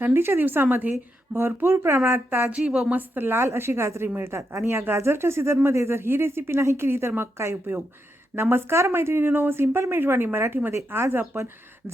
थंडीच्या दिवसामध्ये भरपूर प्रमाणात ताजी व मस्त लाल अशी गाजरी मिळतात. आणि या गाजरच्या सीझनमध्ये जर ही रेसिपी नाही केली तर मग काय उपयोग? नमस्कार मैत्रिणीनो. सिंपल मेजवानी मराठीमध्ये आज आपण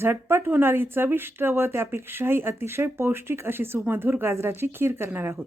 झटपट होणारी चविष्ट व त्यापेक्षाही अतिशय पौष्टिक अशी सुमधुर गाजराची खीर करणार आहोत.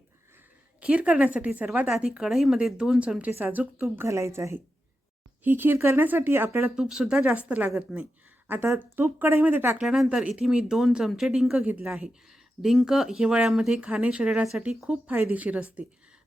खीर करण्यासाठी सर्वात आधी कढईमध्ये दोन चमचे साजूक तूप घालायचं आहे. ही खीर करण्यासाठी आपल्याला तूपसुद्धा जास्त लागत नाही. आता तूप कढईमध्ये टाकल्यानंतर इथे मी दोन चमचे डिंक घेतला आहे. डिंक हिवाळ्यामध्ये खाणे शरीरासाठी खूप फायदेशीर असते.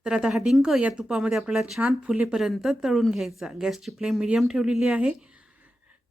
तर आता हा डिंक या तुपामध्ये आपल्याला छान फुलेपर्यंत तळून घ्यायचा. गॅसची फ्लेम मिडियम ठेवलेली आहे.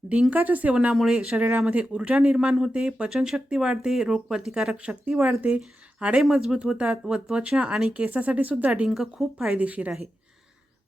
डिंकाच्या सेवनामुळे शरीरामध्ये ऊर्जा निर्माण होते पचनशक्ती वाढते रोगप्रतिकारक शक्ती वाढते हाडे मजबूत होतात व त्वचा आणि केसासाठी सुद्धा डिंक खूप फायदेशीर आहे.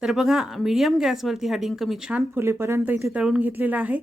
तर बघा मिडियम गॅसवरती हा डिंक मी छान फुलेपर्यंत इथे तळून घेतलेला आहे.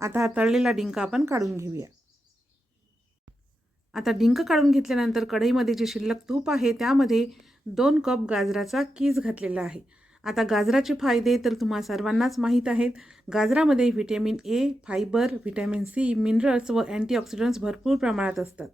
आता हा तळलेला डिंक आपण काढून घेऊया. आता डिंक काढून घेतल्यानंतर कढईमध्ये जे शिल्लक तूप आहे त्यामध्ये दोन कप गाजराचा कीस घातलेला आहे. आता गाजराचे फायदे तर तुम्हा सर्वांनाच माहीत आहेत. गाजरामध्ये vitamin A fibre vitamin C minerals व अँटीऑक्सिडंट्स भरपूर प्रमाणात असतात.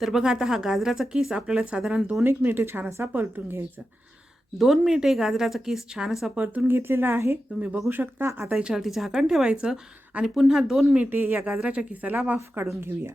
तर बघा आता हा गाजराचा किस आपल्याला साधारण दोन एक मिनिटे छान असा परतून घ्यायचा. दोन मिनिटे गाजराचा किस छान असा परतून घेतलेला आहे. तुम्ही बघू शकता आता याच्यावरती झाकण ठेवायचं आणि पुन्हा दोन मिनिटे या गाजराच्या किसाला वाफ काढून घेऊया.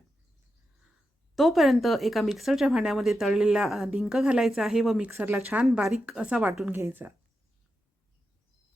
तोपर्यंत एका मिक्सरच्या भांड्यामध्ये तळलेला डिंक घालायचा आहे व मिक्सरला छान बारीक असा वाटून घ्यायचा.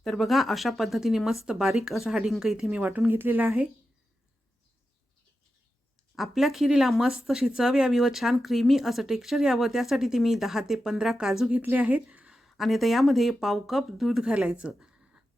तर बघा अशा पद्धतीने मस्त बारीक असा हा डिंक इथे मी वाटून घेतलेला आहे. आपल्या खिरीला मस्त अशी चव यावी व छान क्रीमी असं टेक्स्चर यावं त्यासाठी ते मी दहा ते पंधरा काजू घेतले आहेत. आणि आता यामध्ये पाव कप दूध घालायचं.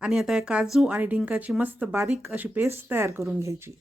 आणि आता या काजू आणि डिंकाची मस्त बारीक अशी पेस्ट तयार करून घ्यायची.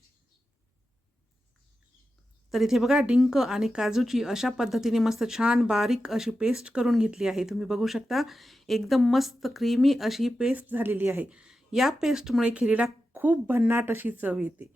तर इथे बघा डिंक आणि काजूची अशा पद्धतीने मस्त छान बारीक अशी पेस्ट करून घेतली आहे. तुम्ही बघू शकता एकदम मस्त क्रीमी अशी पेस्ट झालेली आहे. या पेस्टमुळे खिरीला खूप भन्नाट अशी चव येते.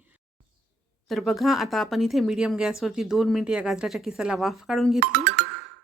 तर बघा आता आपण इथे मीडियम गॅसवरती दोन मिनटं या गाजराच्या किसाला वाफ काढून घेतली.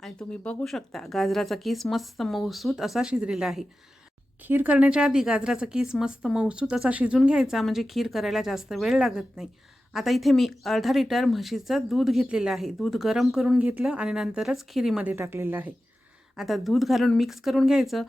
आणि तुम्ही बघू शकता गाजराचा किस मस्त मऊसूत असा शिजलेला आहे. खीर करण्याच्या आधी गाजराचा किस मस्त मऊसूत असा शिजून घ्यायचा म्हणजे खीर करायला जास्त वेळ लागत नाही. आता इथे मी अर्धा लिटर म्हशीचं दूध घेतलेलं आहे. दूध गरम करून घेतलं आणि नंतरच खिरीमध्ये टाकलेलं आहे. आता दूध घालून मिक्स करून घ्यायचं.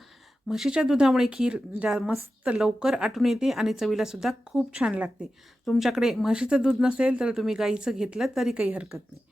म्हशीच्या दुधामुळे खीर जा मस्त लवकर आटून येते आणि चवीलासुद्धा खूप छान लागते. तुमच्याकडे म्हशीचं दूध नसेल तर तुम्ही गाईचं घेतलं तरी काही हरकत नाही.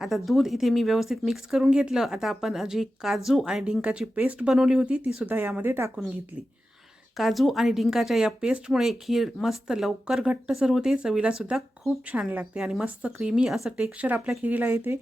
आता दूध इथे मी व्यवस्थित मिक्स करून घेतलं. आता आपण जी काजू आणि डिंकाची पेस्ट बनवली होती तीसुद्धा यामध्ये टाकून घेतली. काजू आणि डिंकाच्या या पेस्टमुळे खीर मस्त लवकर घट्टसर होते. चवीलासुद्धा खूप छान लागते आणि मस्त क्रीमी असं टेक्स्चर आपल्या खिरीला येते.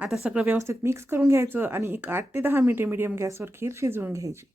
आता सगळं व्यवस्थित मिक्स करून घ्यायचं आणि एक आठ ते दहा मिनिटे मीडियम गॅसवर खीर शिजवून घ्यायची.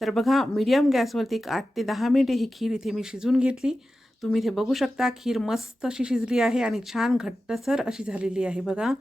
तर बघा मीडियम गॅसवरती एक आठ ते दहा मिनिटे ही खीर इथे मी शिजवून घेतली. तुम्ही इथे बघू शकता खीर मस्त अशी शिजली आहे आणि छान घट्टसर अशी झालेली आहे बघा.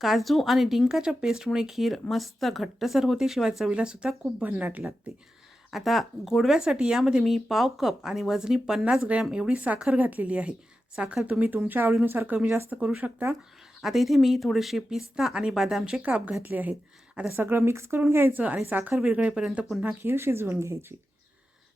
काजू आणि डिंकाच्या पेस्टमुळे खीर मस्त घट्टसर होते शिवाय चवीलासुद्धा खूप भन्नाट लागते. आता गोडव्यासाठी यामध्ये मी पाव कप आणि वजनी पन्नास ग्रॅम एवढी साखर घातलेली आहे. साखर तुम्ही तुमच्या आवडीनुसार कमी जास्त करू शकता. आता इथे मी थोडेसे पिस्ता आणि बदामचे काप घातले आहेत. आता सगळं मिक्स करून घ्यायचं आणि साखर विरघळेपर्यंत पुन्हा खीर शिजवून घ्यायची.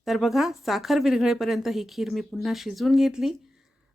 तर बघा साखर विरघळेपर्यंत ही खीर मी पुन्हा शिजवून घेतली.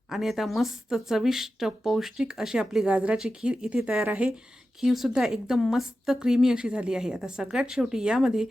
आणि आता मस्त चविष्ट पौष्टिक अशी आपली गाजराची खीर इथे तयार आहे. खीरसुद्धा एकदम मस्त क्रीमी अशी झाली आहे. आता सगळ्यात शेवटी यामध्ये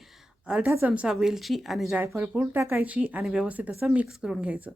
अर्धा चमचा वेलची आणि जायफळपूड टाकायची आणि व्यवस्थित असं मिक्स करून घ्यायचं.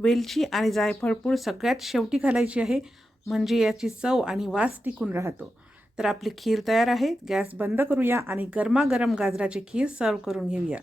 वेलची आणि जायफळपूड सगळ्यात शेवटी घालायची आहे म्हणजे याची चव आणि वास टिकून राहतो. तर आपली खीर तयार आहे गॅस बंद करूया आणि गरमागरम गाजराची खीर सर्व करून घेऊया.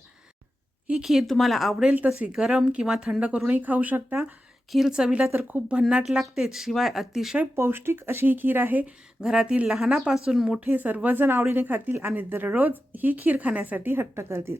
ही खीर तुम्हाला आवडेल तशी गरम किंवा थंड करूनही खाऊ शकता. खीर चवीला तर खूप भन्नाट लागतेच शिवाय अतिशय पौष्टिक अशी ही खीर आहे. घरातील लहानापासून मोठे सर्वजण आवडीने खातील आणि दररोज ही खीर खाण्यासाठी हट्ट करतील.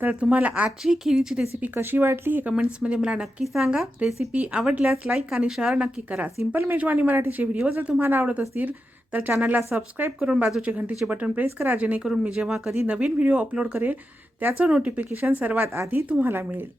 तर तुम्हाला आजची खिरीची रेसिपी कशी वाटली हे कमेंट्समध्ये मला नक्की सांगा. रेसिपी आवडल्यास लाईक आणि शेअर नक्की करा. सिंपल मेजवानी मराठीचे व्हिडिओ जर तुम्हाला आवडत असतील तर चॅनलला सबस्क्राईब करून बाजूचे घंटीचे बटन प्रेस करा. जेणेकरून मी जेव्हा कधी नवीन व्हिडिओ अपलोड करेल त्याचं नोटिफिकेशन सर्वात आधी तुम्हाला मिळेल.